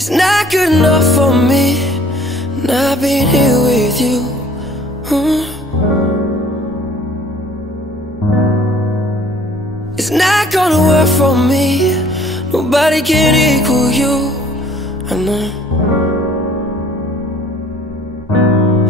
It's not good enough for me Not being here with you. Hmm. It's not gonna work for me. Nobody can equal you. I know.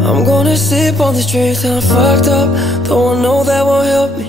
I'm gonna sip on this drink till I'm fucked up. Though I know that won't help me.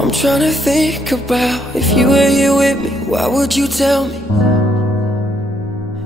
I'm trying to think about if you were here with me Why would you tell me?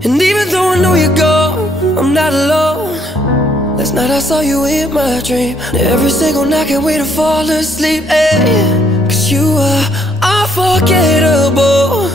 And even though I know you're gone I'm not alone. Last night I saw you in my dream. Every single night can't wait to fall asleep. Hey, Cause you are unforgettable.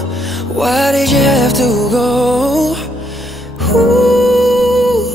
Why did you have to go? Ooh,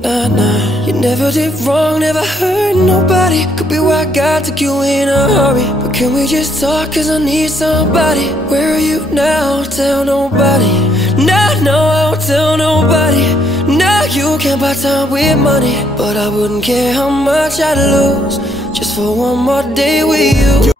nah, nah. You never did wrong, never hurt nobody. Could be why God took you in a hurry. But can we just talk cause I need somebody? Where are you now? Tell nobody No, no, I won't tell nobody. No, you can't buy time with money. But I wouldn't care how much I'd lose Just for one more day with you.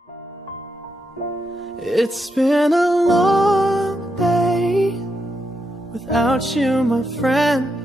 It's been a long day Without you, my friend.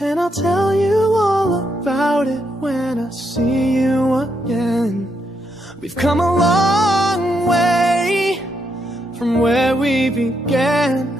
And I'll tell you all about it when I see you again. We've come a long way from where we began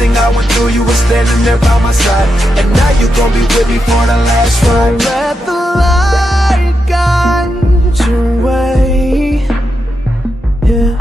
Everything I went through, you were standing there by my side. And now you gon' be with me for the last ride. Let the light guide your way. Yeah.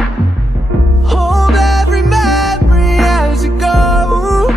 Hold every memory as you go.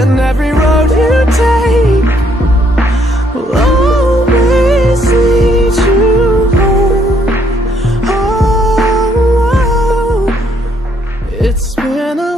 And every road you take Will always lead you home. Oh, oh, oh. it's been a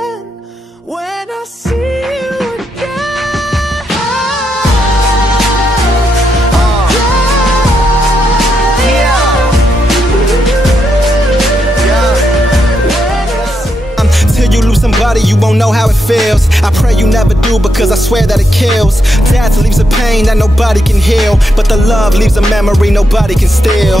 feels. I pray you never do because I swear that it kills. Death leaves a pain that nobody can heal, but the love leaves a memory nobody can steal.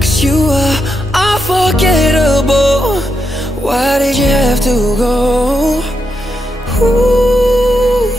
Cause you are unforgettable. Why did you have to go? Ooh,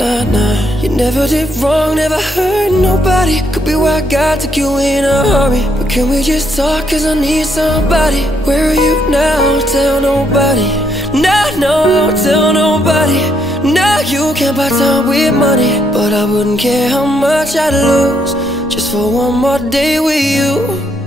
nah, nah. You never did wrong, never hurt nobody. Could be why God took you in a hurry. But can we just talk cause I need somebody Where are you now? Tell nobody No, no, tell nobody. No, you can't buy time with money. But I wouldn't care how much I'd lose Just for one more day with you